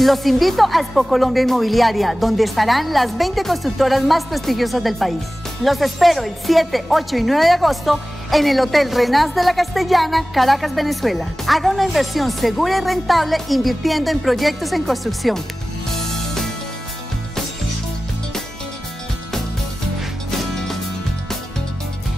Los invito a Expo Colombia Inmobiliaria, donde estarán las 20 constructoras más prestigiosas del país. Los espero el 7, 8 y 9 de agosto en el Hotel Renaz de la Castellana, Caracas, Venezuela. Haga una inversión segura y rentable invirtiendo en proyectos en construcción.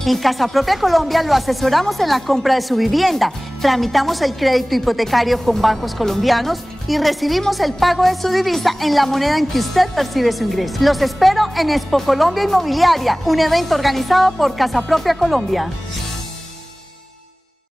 En Casa Propia Colombia lo asesoramos en la compra de su vivienda, tramitamos el crédito hipotecario con bancos colombianos y recibimos el pago de su divisa en la moneda en que usted percibe su ingreso. Los espero en Expo Colombia Inmobiliaria, un evento organizado por Casa Propia Colombia.